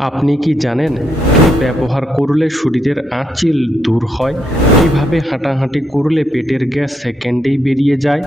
আপনি কি জানেন কি ব্যবহার করলে শরীরের আঁচিল দূর হয়? কীভাবে হাঁটাহাঁটি করলে পেটের গ্যাস সেকেন্ডেই বেরিয়ে যায়?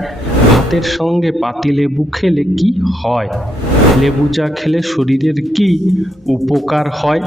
ভাতের সঙ্গে পাতি লেবু খেলে কি হয়? লেবু চা খেলে শরীরের কি উপকার হয়?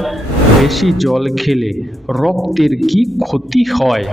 বেশি জল খেলে রক্তের কি ক্ষতি হয়?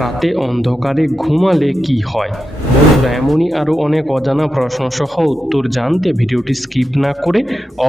রাতে অন্ধকারে ঘুমালে কি হয়? বন্ধুরা, এমনই আরও অনেক অজানা প্রশ্ন সহ উত্তর জানতে ভিডিওটি স্কিপ না করে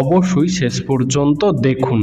অবশ্যই শেষ পর্যন্ত দেখুন।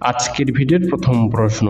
আজকের ভিডিওর প্রথম প্রশ্ন,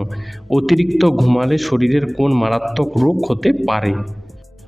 অতিরিক্ত ঘুমালে শরীরের কোন মারাত্মক রোগ হতে পারে?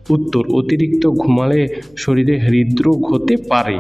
উত্তর, অতিরিক্ত ঘুমালে শরীরে হৃদরোগ হতে পারে।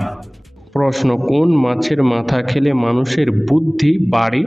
প্রশ্ন, কোন মাছের মাথা খেলে মানুষের বুদ্ধি বাড়ে?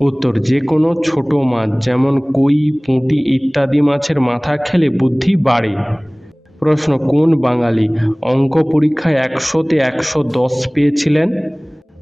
উত্তর, যে কোনো ছোট মাছ, যেমন কই, পুঁটি ইত্যাদি মাছের মাথা খেলে বুদ্ধি বাড়ে। প্রশ্ন, কোন বাঙালি অঙ্ক পরীক্ষায় একশোতে একশো দশ পেয়েছিলেন?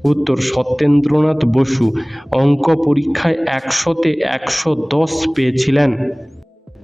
উত্তর, সত্যেন্দ্রনাথ বসু অঙ্ক পরীক্ষায় একশোতে একশো দশ পেয়েছিলেন।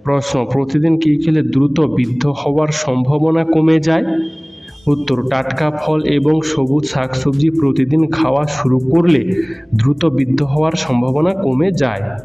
প্রশ্ন, প্রতিদিন কী খেলে দ্রুত বৃদ্ধ হওয়ার সম্ভাবনা কমে যায়? উত্তর, টাটকা ফল এবং সবুজ শাকসবজি প্রতিদিন খাওয়া শুরু করলে দ্রুত বৃদ্ধ হওয়ার সম্ভাবনা কমে যায়।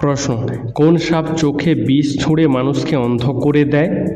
প্রশ্ন, কোন সাপ চোখে বিষ ছুঁড়ে মানুষকে অন্ধ করে দেয়?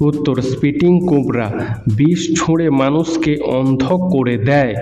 উত্তর, স্পিটিং কোবরা, বিষ ছুঁড়ে মানুষকে অন্ধ করে দেয়।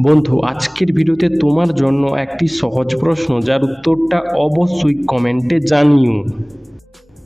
বন্ধু, আজকের ভিডিওতে তোমার জন্য একটি সহজ প্রশ্ন, যার উত্তরটা অবশ্যই কমেন্টে জানিও।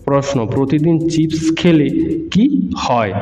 প্রশ্ন, প্রতিদিন চিপস খেলে কি হয়?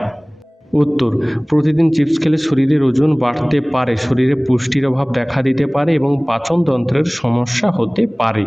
উত্তর, প্রতিদিন চিপস খেলে শরীরের ওজন বাড়তে পারে, শরীরে পুষ্টির অভাব দেখা দিতে পারে এবং পাচনতন্ত্রের সমস্যা হতে পারে।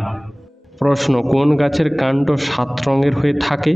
প্রশ্ন, কোন গাছের কাণ্ড সাত রঙের হয়ে থাকে?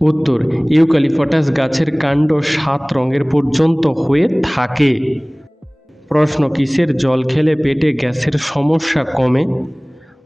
উত্তর, ইউক্যালিপটাস গাছের কাণ্ড সাত রঙের পর্যন্ত হয়ে থাকে। প্রশ্ন, কিসের জল খেলে পেটে গ্যাসের সমস্যা কমে?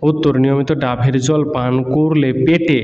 উত্তর, নিয়মিত ডাবের জল পান করলে পেটে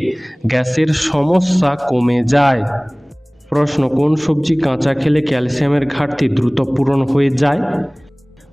গ্যাসের সমস্যা কমে যায়। প্রশ্ন, কোন সবজি কাঁচা খেলে ক্যালসিয়ামের ঘাটতি দ্রুত পূরণ হয়ে যায়?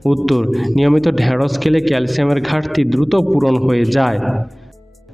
উত্তর, নিয়মিত ঢেঁড়স খেলে ক্যালসিয়ামের ঘাটতি দ্রুত পূরণ হয়ে যায়।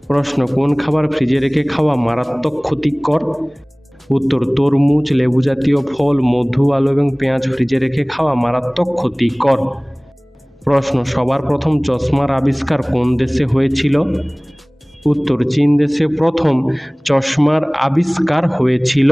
প্রশ্ন, কোন খাবার ফ্রিজে রেখে খাওয়া মারাত্মক ক্ষতিকর? উত্তর, তরমুজ লেবু জাতীয় ফল, মধু, আলু এবং পেঁয়াজ ফ্রিজে রেখে খাওয়া মারাত্মক ক্ষতিকর। প্রশ্ন, সবার প্রথম চশমার আবিষ্কার কোন দেশে হয়েছিল? উত্তর, চীন দেশে প্রথম চশমার আবিষ্কার হয়েছিল।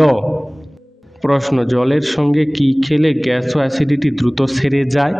প্রশ্ন, জলের সঙ্গে কি খেলে গ্যাস ও অ্যাসিডিটি দ্রুত সেরে যায়?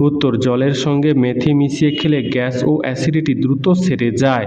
উত্তর, জলের সঙ্গে মেথি মিশিয়ে খেলে গ্যাস ও অ্যাসিডিটি দ্রুত সেরে যায়।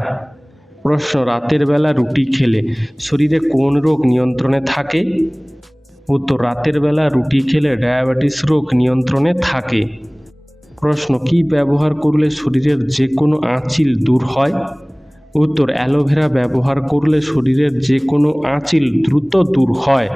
প্রশ্ন, রাতের বেলা রুটি খেলে শরীরে কোন রোগ নিয়ন্ত্রণে থাকে? উত্তর, রাতের বেলা রুটি খেলে ডায়াবেটিস রোগ নিয়ন্ত্রণে থাকে। প্রশ্ন, কি ব্যবহার করলে শরীরের যে কোনো আঁচিল দূর হয়? উত্তর, অ্যালোভেরা ব্যবহার করলে শরীরের যে কোনো আঁচিল দ্রুত দূর হয়।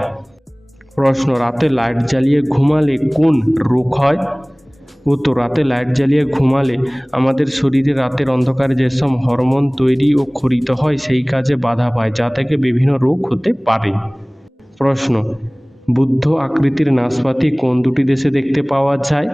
প্রশ্ন, রাতে লাইট জ্বালিয়ে ঘুমালে কোন রোগ হয়? উত্তর, রাতে লাইট জ্বালিয়ে ঘুমালে আমাদের শরীরে রাতের অন্ধকারে যেসব হরমোন তৈরি ও ক্ষরিত হয়, সেই কাজে বাধা পায়, যা থেকে বিভিন্ন রোগ হতে পারে। প্রশ্ন, বুদ্ধ আকৃতির নাশপাতি কোন দুটি দেশে দেখতে পাওয়া যায়?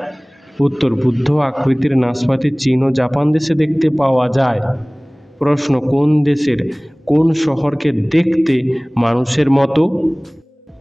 উত্তর, বুদ্ধ আকৃতির নাশপাতি চীন ও জাপান দেশে দেখতে পাওয়া যায়। প্রশ্ন, কোন দেশের কোন শহরকে দেখতে মানুষের মতো?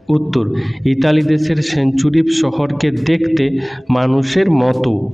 উত্তর, ইতালি দেশের সেঞ্চুরিপ শহরকে দেখতে মানুষের মতো।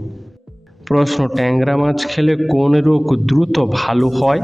প্রশ্ন, ট্যাংরা মাছ খেলে কোন রোগ দ্রুত ভালো হয়?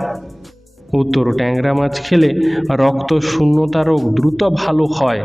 উত্তর, ট্যাংরা মাছ খেলে রক্ত শূন্যতা রোগ দ্রুত ভালো হয়।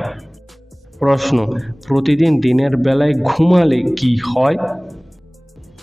প্রশ্ন, প্রতিদিন দিনের বেলায় ঘুমালে কি হয়?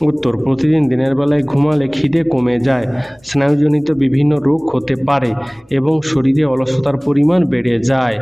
উত্তর, প্রতিদিন দিনের বেলায় ঘুমালে খিদে কমে যায়, স্নায়ুজনিত বিভিন্ন রোগ হতে পারে এবং শরীরে অলসতার পরিমাণ বেড়ে যায়।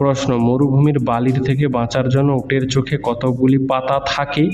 প্রশ্ন, মরুভূমির বালির থেকে বাঁচার জন্য উটের চোখে কতগুলি পাতা থাকে?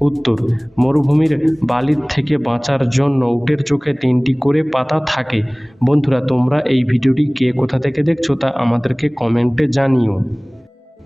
উত্তর, মরুভূমির বালির থেকে বাঁচার জন্য উটের চোখে তিনটি করে পাতা থাকে। বন্ধুরা, তোমরা এই ভিডিওটি কে কোথা থেকে দেখছ তা আমাদেরকে কমেন্টে জানিও।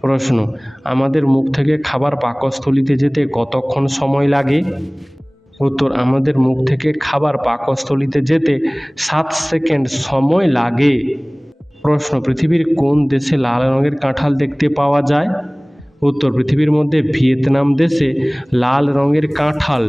প্রশ্ন, আমাদের মুখ থেকে খাবার পাকস্থলিতে যেতে কতক্ষণ সময় লাগে? উত্তর, আমাদের মুখ থেকে খাবার পাকস্থলিতে যেতে সাত সেকেন্ড সময় লাগে। প্রশ্ন, পৃথিবীর কোন দেশে লাল রঙের কাঁঠাল দেখতে পাওয়া যায়? উত্তর, পৃথিবীর মধ্যে ভিয়েতনাম দেশে লাল রঙের কাঁঠাল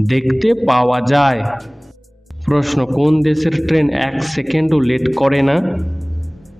দেখতে পাওয়া যায়। প্রশ্ন, কোন দেশের ট্রেন এক সেকেন্ডও লেট করে না?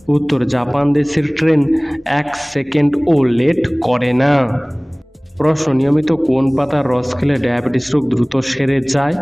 উত্তর, জাপান দেশের ট্রেন এক সেকেন্ডও লেট করে না। প্রশ্ন, নিয়মিত কোন পাতার রস খেলে ডায়াবেটিস রোগ দ্রুত সেরে যায়?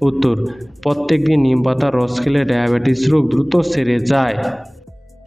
উত্তর, প্রত্যেক দিন নিম পাতার রস খেলে ডায়াবেটিস রোগ দ্রুত সেরে যায়।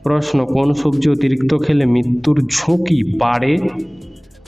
প্রশ্ন, কোন সবজি অতিরিক্ত খেলে মৃত্যুর ঝুঁকি বাড়ে?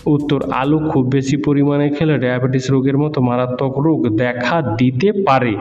উত্তর, আলু খুব বেশি পরিমাণে খেলে ডায়াবেটিস রোগের মতো মারাত্মক রোগ দেখা দিতে পারে।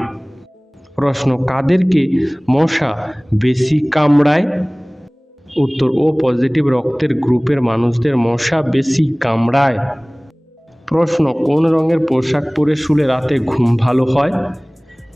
প্রশ্ন, কাদেরকে মশা বেশি কামড়ায়? উত্তর, ও পজিটিভ রক্তের গ্রুপের মানুষদের মশা বেশি কামড়ায়। প্রশ্ন, কোন রঙের পোশাক পরে শুলে রাতে ঘুম ভালো হয়?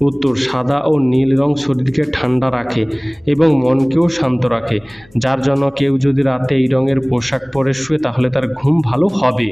উত্তর সাদা ও নীল রং শরীরকে ঠান্ডা রাখে এবং মনকেও শান্ত রাখে। যার জন্য কেউ যদি রাতে এই রঙের পোশাক পরে শুয়ে, তাহলে তার ঘুম ভালো হবে।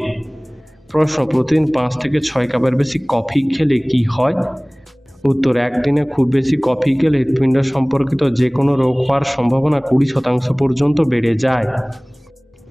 প্রশ্ন, প্রতিদিন পাঁচ থেকে ছয় কাপের বেশি কফি খেলে কি হয়? উত্তর, একদিনে খুব বেশি কফি খেলে হৃৎপিণ্ড সম্পর্কিত যে কোনো রোগ হওয়ার সম্ভাবনা কুড়ি শতাংশ পর্যন্ত বেড়ে যায়।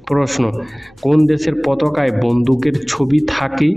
প্রশ্ন, কোন দেশের পতাকায় বন্দুকের ছবি থাকে?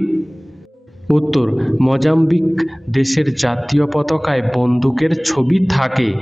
উত্তর, মজাম্বিক দেশের জাতীয় পতাকায় বন্দুকের ছবি থাকে।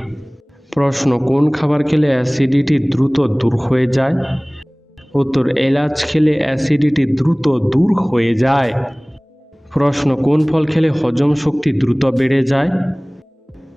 প্রশ্ন, কোন খাবার খেলে অ্যাসিডিটি দ্রুত দূর হয়ে যায়? উত্তর, এলাচ খেলে অ্যাসিডিটি দ্রুত দূর হয়ে যায়। প্রশ্ন, কোন ফল খেলে হজম শক্তি দ্রুত বেড়ে যায়?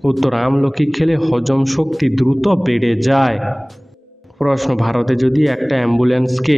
উত্তর, আমলকি খেলে হজম শক্তি দ্রুত বেড়ে যায়। প্রশ্ন, ভারতে যদি একটা অ্যাম্বুলেন্সকে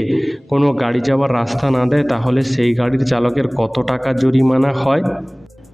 কোনো গাড়ি যাওয়ার রাস্তা না দেয়, তাহলে সেই গাড়ির চালকের কত টাকা জরিমানা হয়?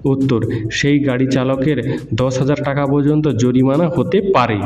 উত্তর, সেই গাড়ি চালকের দশ হাজার টাকা পর্যন্ত জরিমানা হতে পারে।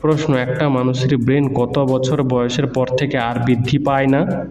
প্রশ্ন, একটা মানুষের ব্রেন কত বছর বয়সের পর থেকে আর বৃদ্ধি পায় না?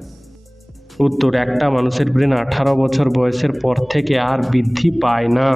উত্তর, একটা মানুষের ব্রেন আঠারো বছর বয়সের পর থেকে আর বৃদ্ধি পায় না।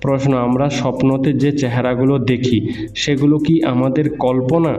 প্রশ্ন, আমরা স্বপ্নতে যে চেহারাগুলো দেখি, সেগুলো কি আমাদের কল্পনা?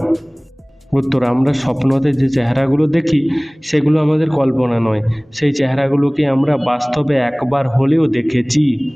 উত্তর, আমরা স্বপ্নতে যে চেহারাগুলো দেখি, সেগুলো আমাদের কল্পনা নয়। সেই চেহারাগুলোকে আমরা বাস্তবে একবার হলেও দেখেছি।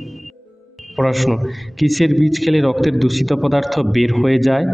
প্রশ্ন, কিসের বীজ খেলে রক্তের দূষিত পদার্থ বের হয়ে যায়?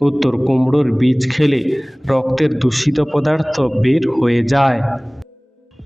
উত্তর, কুমড়োর বীজ খেলে রক্তের দূষিত পদার্থ বের হয়ে যায়।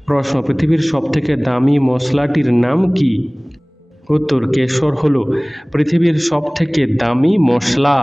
প্রশ্ন, পৃথিবীর সবথেকে দামি মশলাটির নাম কি? উত্তর, কেশর হলো পৃথিবীর সবথেকে দামি মশলা।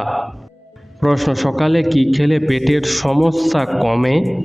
প্রশ্ন, সকালে কি খেলে পেটের সমস্যা কমে?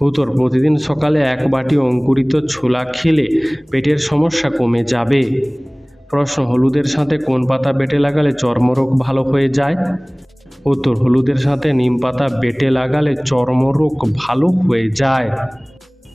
উত্তর, প্রতিদিন সকালে এক বাটি অঙ্কুরিত ছোলা খেলে পেটের সমস্যা কমে যাবে। প্রশ্ন, হলুদের সাথে কোন পাতা বেটে লাগালে চর্মরোগ ভালো হয়ে যায়? উত্তর, হলুদের সাথে নিম পাতা বেটে লাগালে চর্মরোগ ভালো হয়ে যায়।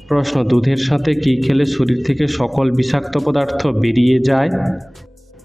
প্রশ্ন, দুধের সাথে কি খেলে শরীর থেকে সকল বিষাক্ত পদার্থ বেরিয়ে যায়?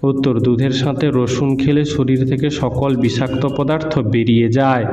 উত্তর, দুধের সাথে রসুন খেলে শরীর থেকে সকল বিষাক্ত পদার্থ বেরিয়ে যায়।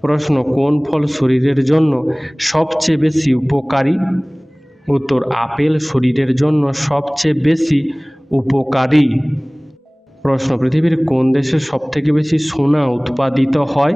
প্রশ্ন, কোন ফল শরীরের জন্য সবচেয়ে বেশি উপকারী? উত্তর, আপেল শরীরের জন্য সবচেয়ে বেশি উপকারী। প্রশ্ন, পৃথিবীর কোন দেশে সবথেকে বেশি সোনা উৎপাদিত হয়?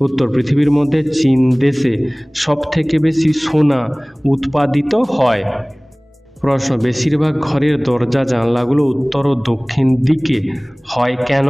উত্তর, পৃথিবীর মধ্যে চীন দেশে সবথেকে বেশি সোনা উৎপাদিত হয়। প্রশ্ন, বেশিরভাগ ঘরের দরজা, জানলাগুলো উত্তর ও দক্ষিণ দিকে হয় কেন?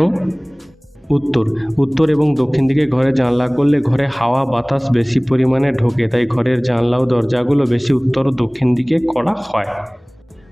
উত্তর উত্তর এবং দক্ষিণ দিকে ঘরে জানলা করলে ঘরে হাওয়া, বাতাস বেশি পরিমাণে ঢোকে, তাই ঘরের জানলা ও দরজাগুলো বেশি উত্তর ও দক্ষিণ দিকে করা হয়।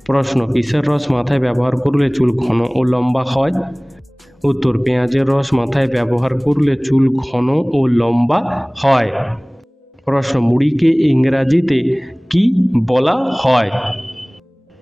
প্রশ্ন, কিসের রস মাথায় ব্যবহার করলে চুল ঘন ও লম্বা হয়? উত্তর, পেঁয়াজের রস মাথায় ব্যবহার করলে চুল ঘন ও লম্বা হয়। প্রশ্ন, মুড়িকে ইংরাজিতে কি বলা হয়?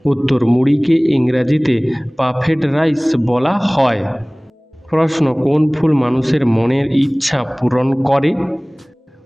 উত্তর মুড়িকে ইংরাজিতে পাফেড রাইস বলা হয়। প্রশ্ন, কোন ফুল মানুষের মনের ইচ্ছা পূরণ করে?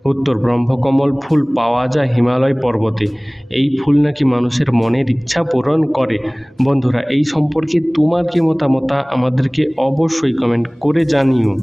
উত্তর, ব্রহ্মকমল ফুল পাওয়া যায় হিমালয় পর্বতে। এই ফুল নাকি মানুষের মনের ইচ্ছা পূরণ করে? বন্ধুরা, এই সম্পর্কে তোমার কি মতামত আমাদেরকে অবশ্যই কমেন্ট করে জানিও।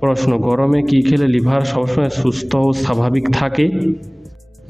প্রশ্ন, গরমে কী খেলে লিভার সবসময় সুস্থ ও স্বাভাবিক থাকে?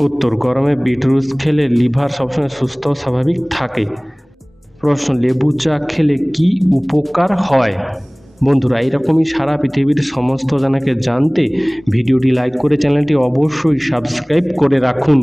উত্তর, গরমে বিটরুট খেলে লিভার সবসময় সুস্থ স্বাভাবিক থাকে। প্রশ্ন, লেবু চা খেলে কি উপকার হয়? বন্ধুরা, এরকমই সারা পৃথিবীর সমস্ত জানাকে জানতে ভিডিওটি লাইক করে চ্যানেলটি অবশ্যই সাবস্ক্রাইব করে রাখুন।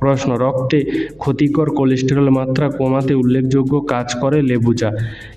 প্রশ্ন, রক্তে ক্ষতিকর কোলেস্টেরল মাত্রা কমাতে উল্লেখযোগ্য কাজ করে লেবু চা।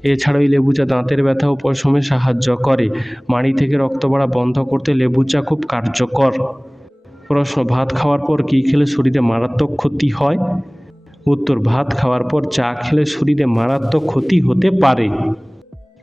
এছাড়াও লেবু চা দাঁতের ব্যথা উপশমে সাহায্য করে। মাড়ি থেকে রক্ত বাড়া বন্ধ করতে লেবু চা খুব কার্যকর। প্রশ্ন, ভাত খাওয়ার পর কী খেলে শরীরে মারাত্মক ক্ষতি হয়? উত্তর, ভাত খাওয়ার পর চা খেলে শরীরে মারাত্মক ক্ষতি হতে পারে।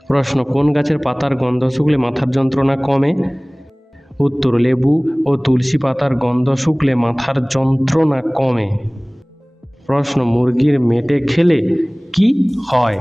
প্রশ্ন, কোন গাছের পাতার গন্ধ শুকলে মাথার যন্ত্রণা কমে? উত্তর, লেবু ও তুলসী পাতার গন্ধ শুকলে মাথার যন্ত্রণা কমে। প্রশ্ন, মুরগির মেটে খেলে কি হয়?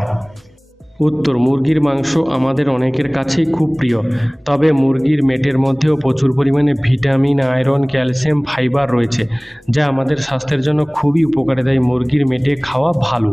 উত্তর, মুরগির মাংস আমাদের অনেকের কাছেই খুব প্রিয়। তবে মুরগির মেটের মধ্যেও প্রচুর পরিমাণে ভিটামিন, আয়রন, ক্যালসিয়াম, ফাইবার রয়েছে, যা আমাদের স্বাস্থ্যের জন্য খুবই উপকারে দেয় মুরগির মেটে খাওয়া ভালো।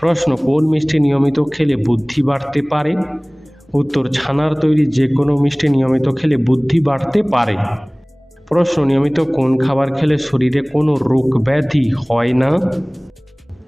প্রশ্ন, কোন মিষ্টি নিয়মিত খেলে বুদ্ধি বাড়তে পারে? উত্তর, ছানার তৈরি যে কোনো মিষ্টি নিয়মিত খেলে বুদ্ধি বাড়তে পারে। প্রশ্ন, নিয়মিত কোন খাবার খেলে শরীরে কোনো রোগ ব্যাধি হয় না?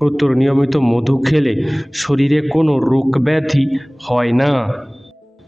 উত্তর, নিয়মিত মধু খেলে শরীরে কোনো রোগ ব্যাধি হয় না।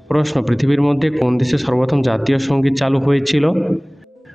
প্রশ্ন, পৃথিবীর মধ্যে কোন দেশে সর্বপ্রথম জাতীয় সংগীত চালু হয়েছিল?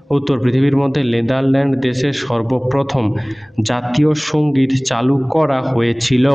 উত্তর, পৃথিবীর মধ্যে নেদারল্যান্ড দেশে সর্বপ্রথম জাতীয় সংগীত চালু করা হয়েছিল।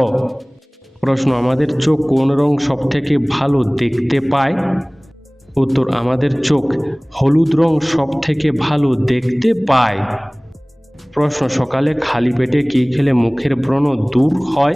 প্রশ্ন, আমাদের চোখ কোন রং সবথেকে ভালো দেখতে পায়? উত্তর, আমাদের চোখ হলুদ রং সবথেকে ভালো দেখতে পায়। প্রশ্ন, সকালে খালি পেটে কী খেলে মুখের ব্রণ দূর হয়?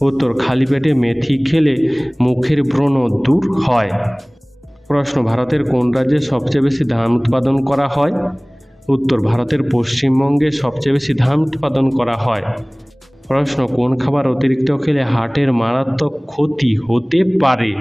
উত্তর, খালি পেটে মেথি খেলে মুখের ব্রণ দূর হয়। প্রশ্ন, ভারতের কোন রাজ্যে সবচেয়ে বেশি ধান উৎপাদন করা হয়? উত্তর, ভারতের পশ্চিমবঙ্গে সবচেয়ে বেশি ধান উৎপাদন করা হয়। প্রশ্ন, কোন খাবার অতিরিক্ত খেলে হার্টের মারাত্মক ক্ষতি হতে পারে?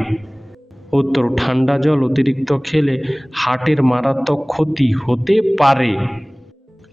উত্তর, ঠান্ডা জল অতিরিক্ত খেলে হার্টের মারাত্মক ক্ষতি হতে পারে।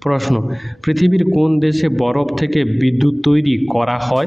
প্রশ্ন, পৃথিবীর কোন দেশে বরফ থেকে বিদ্যুৎ তৈরি করা হয়?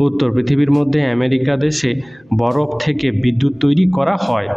উত্তর, পৃথিবীর মধ্যে আমেরিকা দেশে বরফ থেকে বিদ্যুৎ তৈরি করা হয়।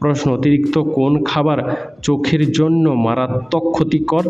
প্রশ্ন, অতিরিক্ত কোন খাবার চোখের জন্য মারাত্মক ক্ষতিকর?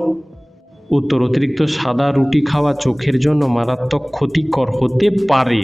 উত্তর, অতিরিক্ত সাদা রুটি খাওয়া চোখের জন্য মারাত্মক ক্ষতিকর হতে পারে।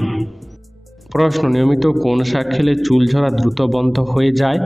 প্রশ্ন, নিয়মিত কোন শাক খেলে চুল ঝরা দ্রুত বন্ধ হয়ে যায়?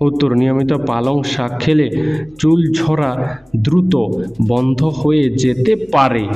উত্তর, নিয়মিত পালং শাক খেলে চুল ঝরা দ্রুত বন্ধ হয়ে যেতে পারে।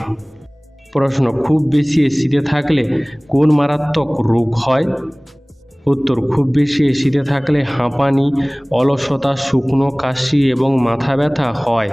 প্রশ্ন, খুব বেশি এসিতে থাকলে কোন মারাত্মক রোগ হয়? উত্তর, খুব বেশি এসিতে থাকলে হাঁপানি, অলসতা, শুকনো কাশি এবং মাথা ব্যথা হয়।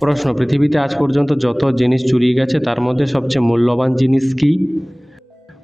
প্রশ্ন, পৃথিবীতে আজ পর্যন্ত যত জিনিস চুরিয়ে গেছে, তার মধ্যে সবচেয়ে মূল্যবান জিনিস কী?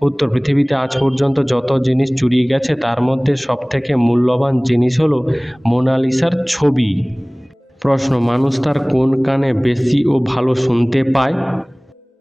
উত্তর পৃথিবীতে আজ পর্যন্ত যত জিনিস চুরিয়ে গেছে, তার মধ্যে সবথেকে মূল্যবান জিনিস হলো মোনালিসার ছবি। প্রশ্ন, মানুষ তার কোন কানে বেশি ও ভালো শুনতে পায়?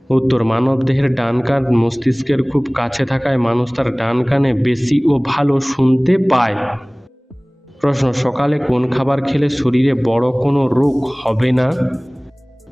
উত্তর মানবদেহের ডান কান মস্তিষ্কের খুব কাছে থাকায় মানুষ তার ডান কানে বেশি ও ভালো শুনতে পায়। প্রশ্ন, সকালে কোন খাবার খেলে শরীরে বড় কোনো রোগ হবে না?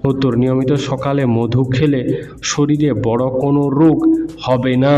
উত্তর, নিয়মিত সকালে মধু খেলে শরীরে বড় কোনো রোগ হবে না।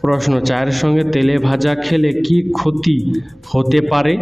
প্রশ্ন, চায়ের সঙ্গে তেলে ভাজা খেলে কি ক্ষতি হতে পারে?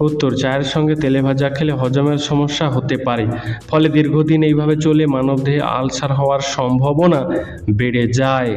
উত্তর, চায়ের সঙ্গে তেলে ভাজা খেলে হজমের সমস্যা হতে পারে, ফলে দীর্ঘদিন এইভাবে চলে মানবদেহে আলসার হওয়ার সম্ভাবনা বেড়ে যায়।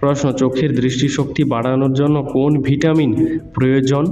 প্রশ্ন, চোখের দৃষ্টিশক্তি বাড়ানোর জন্য কোন ভিটামিন প্রয়োজন?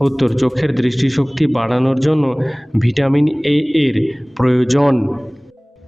উত্তর, চোখের দৃষ্টিশক্তি বাড়ানোর জন্য ভিটামিন এ এর প্রয়োজন।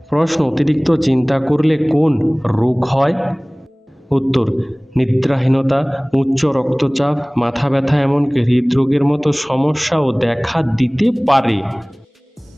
প্রশ্ন, অতিরিক্ত চিন্তা করলে কোন রোগ হয়? উত্তর, নিদ্রাহীনতা, উচ্চ রক্তচাপ, মাথা ব্যথা, এমনকি হৃদরোগের মতো সমস্যাও দেখা দিতে পারে।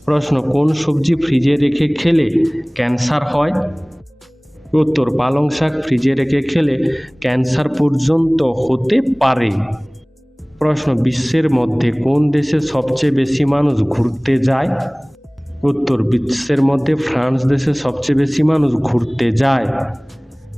প্রশ্ন, কোন সবজি ফ্রিজে রেখে খেলে ক্যান্সার হয়? উত্তর, পালং শাক ফ্রিজে রেখে খেলে ক্যান্সার পর্যন্ত হতে পারে। প্রশ্ন, বিশ্বের মধ্যে কোন দেশে সবচেয়ে বেশি মানুষ ঘুরতে যায়? উত্তর, বিশ্বের মধ্যে ফ্রান্স দেশে সবচেয়ে বেশি মানুষ ঘুরতে যায়।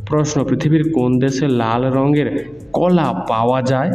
প্রশ্ন, পৃথিবীর কোন দেশে লাল রঙের কলা পাওয়া যায়?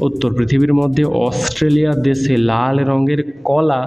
উত্তর, পৃথিবীর মধ্যে অস্ট্রেলিয়া দেশে লাল রঙের কলা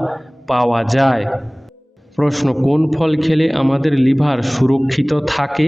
পাওয়া যায়। প্রশ্ন, কোন ফল খেলে আমাদের লিভার সুরক্ষিত থাকে?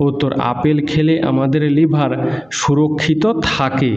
উত্তর আপেল খেলে আমাদের লিভার সুরক্ষিত থাকে।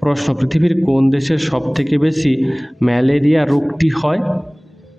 প্রশ্ন, পৃথিবীর কোন দেশে সবথেকে বেশি ম্যালেরিয়া রোগটি হয়?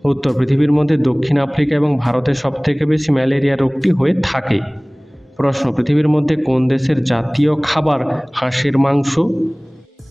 উত্তর, পৃথিবীর মধ্যে দক্ষিণ আফ্রিকা এবং ভারতে সবথেকে বেশি ম্যালেরিয়া রোগটি হয়ে থাকে। প্রশ্ন, পৃথিবীর মধ্যে কোন দেশের জাতীয় খাবার হাঁসের মাংস?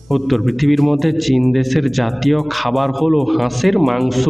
উত্তর, পৃথিবীর মধ্যে চীন দেশের জাতীয় খাবার হলো হাঁসের মাংস।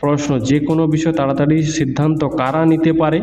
প্রশ্ন, যে কোনো বিষয় তাড়াতাড়ি সিদ্ধান্ত কারা নিতে পারে,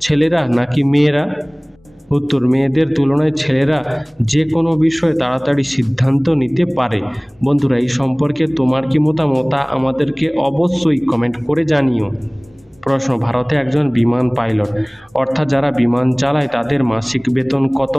ছেলেরা নাকি মেয়েরা? উত্তর, মেয়েদের তুলনায় ছেলেরা যে কোনো বিষয়ে তাড়াতাড়ি সিদ্ধান্ত নিতে পারে। বন্ধুরা, এই সম্পর্কে তোমার কি মতামত তা আমাদেরকে অবশ্যই কমেন্ট করে জানিও। প্রশ্ন, ভারতে একজন বিমান পাইলট, অর্থাৎ যারা বিমান চালায় তাদের মাসিক বেতন কত?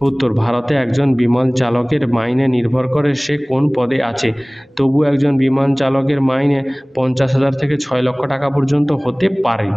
উত্তর, ভারতে একজন বিমান চালকের মাইনে নির্ভর করে সে কোন পদে আছে। তবু একজন বিমান চালকের মাইনে পঞ্চাশ হাজার থেকে ছয় লক্ষ টাকা পর্যন্ত হতে পারে।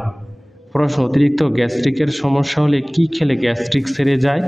প্রশ্ন, অতিরিক্ত গ্যাস্ট্রিকের সমস্যা হলে কি খেলে গ্যাস্ট্রিক সেরে যায়?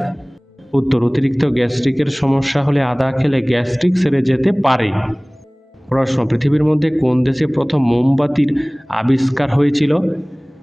উত্তর, অতিরিক্ত গ্যাস্ট্রিকের সমস্যা হলে আদা খেলে গ্যাস্ট্রিক সেরে যেতে পারে। প্রশ্ন, পৃথিবীর মধ্যে কোন দেশে প্রথম মোমবাতির আবিষ্কার হয়েছিল?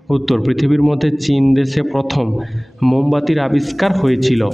উত্তর, পৃথিবীর মধ্যে চীন দেশে প্রথম মোমবাতির আবিষ্কার হয়েছিল।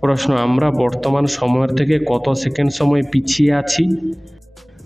প্রশ্ন, আমরা বর্তমান সময়ের থেকে কত সেকেন্ড সময় পিছিয়ে আছি?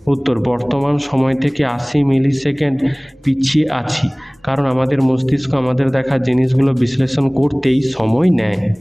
উত্তর, বর্তমান সময় থেকে আশি মিলি সেকেন্ড পিছিয়ে আছি, কারণ আমাদের মস্তিষ্ক আমাদের দেখা জিনিসগুলো বিশ্লেষণ করতেই সময় নেয়।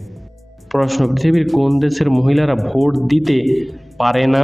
প্রশ্ন, পৃথিবীর কোন দেশের মহিলারা ভোট দিতে পারে না?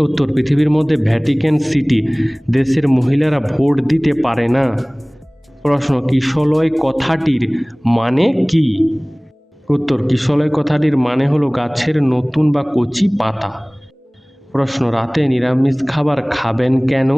উত্তর, পৃথিবীর মধ্যে ভ্যাটিকান সিটি, দেশের মহিলারা ভোট দিতে পারে না। প্রশ্ন, কিশলয় কথাটির মানে কি? উত্তর কিশলয় কথাটির মানে হলো গাছের নতুন বা কচি পাতা। প্রশ্ন, রাতে নিরামিষ খাবার খাবেন কেন?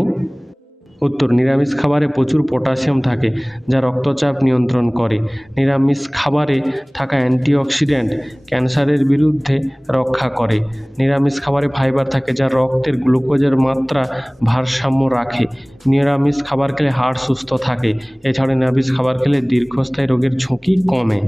উত্তর, নিরামিষ খাবারে প্রচুর পটাশিয়াম থাকে যা রক্তচাপ নিয়ন্ত্রণ করে। নিরামিষ খাবারে থাকা অ্যান্টিঅক্সিডেন্ট ক্যান্সারের বিরুদ্ধে রক্ষা করে। নিরামিষ খাবারে ফাইবার থাকে যা রক্তের গ্লুকোজের মাত্রা ভারসাম্য রাখে। নিরামিষ খাবার খেলে হাড় সুস্থ থাকে। এছাড়া নিরামিষ খাবার খেলে দীর্ঘস্থায়ী রোগের ঝুঁকি কমে।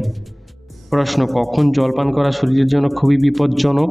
প্রশ্ন, কখন জলপান করা শরীরের জন্য খুবই বিপজ্জনক?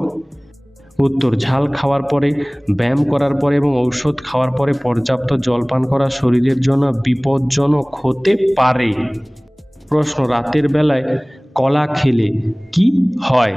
উত্তর, ঝাল খাওয়ার পরে, ব্যায়াম করার পরে এবং ঔষধ খাওয়ার পরে পর্যাপ্ত জলপান করা শরীরের জন্য বিপজ্জনক হতে পারে। প্রশ্ন, রাতের বেলায় কলা খেলে কি হয়?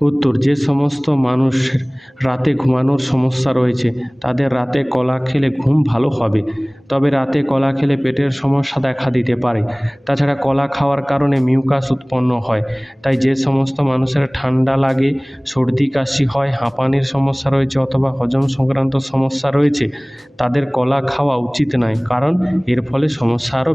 উত্তর, যে সমস্ত মানুষ রাতে ঘুমানোর সমস্যা রয়েছে, তাদের রাতে কলা খেলে ঘুম ভালো হবে। তবে রাতে কলা খেলে পেটের সমস্যা দেখা দিতে পারে। তাছাড়া কলা খাওয়ার কারণে মিউকাস উৎপন্ন হয়। তাই যে সমস্ত মানুষের ঠান্ডা লাগে, সর্দি কাশি হয়, হাঁপানির সমস্যা রয়েছে অথবা হজম সংক্রান্ত সমস্যা রয়েছে, তাদের কলা খাওয়া উচিত নয়, কারণ এর ফলে সমস্যা আরও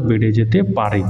বেড়ে যেতে পারে।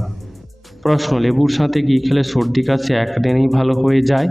প্রশ্ন, লেবুর সাথে কী খেলে সর্দি কাশি একদিনেই ভালো হয়ে যায়?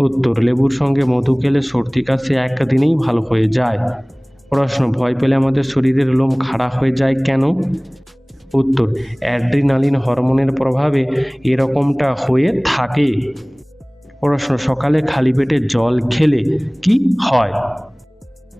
উত্তর, লেবুর সঙ্গে মধু খেলে সর্দি, কাশি একদিনেই ভালো হয়ে যায়। প্রশ্ন, ভয় পেলে আমাদের শরীরের লোম খাড়া হয়ে যায় কেন? উত্তর, অ্যাড্রিনালিন হরমোনের প্রভাবে এরকমটা হয়ে থাকে। প্রশ্ন, সকালে খালি পেটে জল খেলে কি হয়?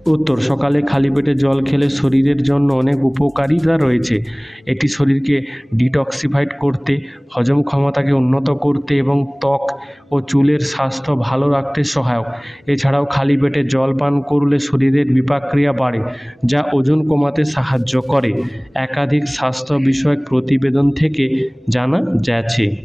উত্তর, সকালে খালি পেটে জল খেলে শরীরের জন্য অনেক উপকারিতা রয়েছে। এটি শরীরকে ডিটক্সিফাইড করতে, হজম ক্ষমতাকে উন্নত করতে এবং ত্বক ও চুলের স্বাস্থ্য ভালো রাখতে সহায়ক। এছাড়াও খালি পেটে জল পান করলে শরীরের বিপাকক্রিয়া বাড়ে, যা ওজন কমাতে সাহায্য করে। একাধিক স্বাস্থ্য বিষয়ক প্রতিবেদন থেকে জানা যাচ্ছে।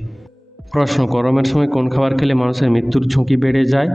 প্রশ্ন, গরমের সময় কোন খাবার খেলে মানুষের মৃত্যুর ঝুঁকি বেড়ে যায়?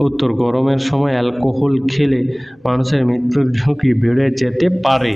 উত্তর গরমের সময় অ্যালকোহল খেলে মানুষের মৃত্যুর ঝুঁকি বেড়ে যেতে পারে।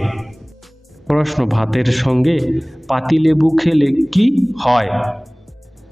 প্রশ্ন, ভাতের সঙ্গে পাতিলেবু খেলে কি হয়?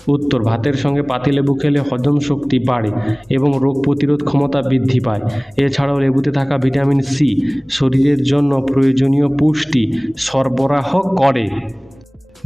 উত্তর, ভাতের সঙ্গে পাতিলেবু খেলে হজম শক্তি বাড়ে এবং রোগ প্রতিরোধ ক্ষমতা বৃদ্ধি পায়। এছাড়াও লেবুতে থাকা ভিটামিন সি শরীরের জন্য প্রয়োজনীয় পুষ্টি সরবরাহ করে।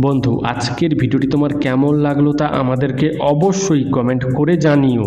বন্ধু, আজকের ভিডিওটি তোমার কেমন লাগল তা আমাদেরকে অবশ্যই কমেন্ট করে জানিও।